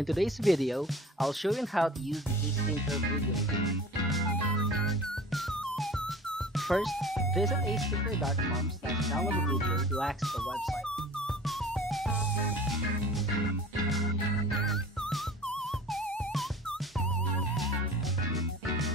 In today's video, I'll show you how to use the AceThinker video. First, visit acethinker.com slash download the video to access the website.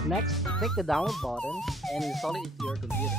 Next, click the download button and install it into your computer.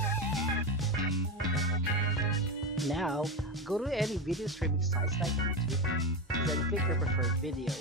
Now, go to any video streaming sites like YouTube, then click your preferred video.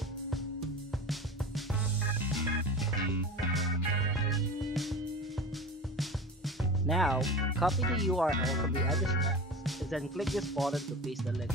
Now, copy the URL from the address box, and then click this button to paste the link.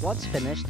Once finished,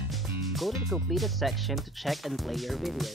go to the completed section to check and play your video.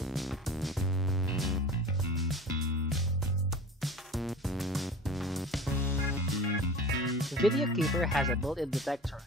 Video Keeper has a built-in detector.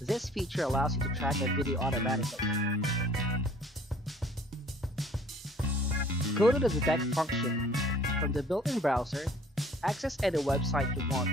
This feature allows you to track a video automatically. Go to the detect function. From the built-in browser, access any website you want.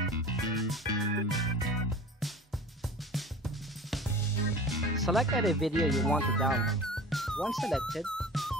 Select any video you want to download. Once selected,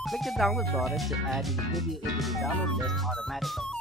click the download button to add the video into the download list automatically.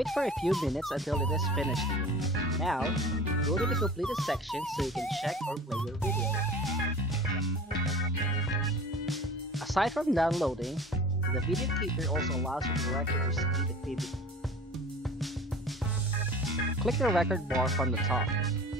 Wait for a few minutes until it is finished. Now, go to the completed section so you can check or play your video. Aside from downloading, the Video Keeper also allows you to record your speed activity. Click the record bar from the top.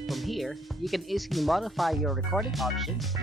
From here, you can easily modify your recording options.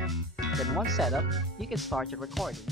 Then once set up, you can start your recording.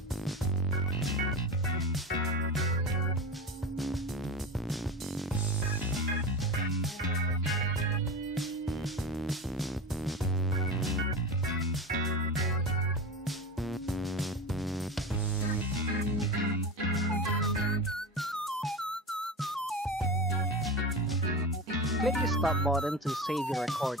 Click the stop button to save your recording.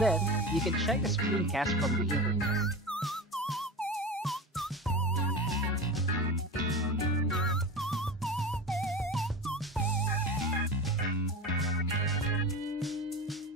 Then, you can check the screencast from the internet.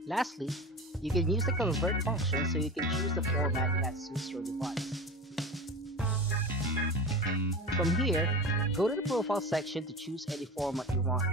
Lastly, you can use the convert function so you can choose the format that suits your device. From here, go to the profile section to choose any format you want.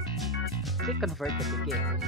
Click convert to begin.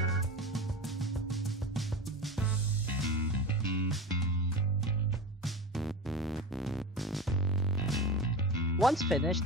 Once finished,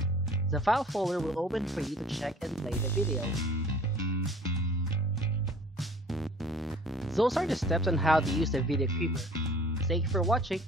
the file folder will open for you to check and play the video. Those are the steps on how to use the Video Keeper. Thank you for watching.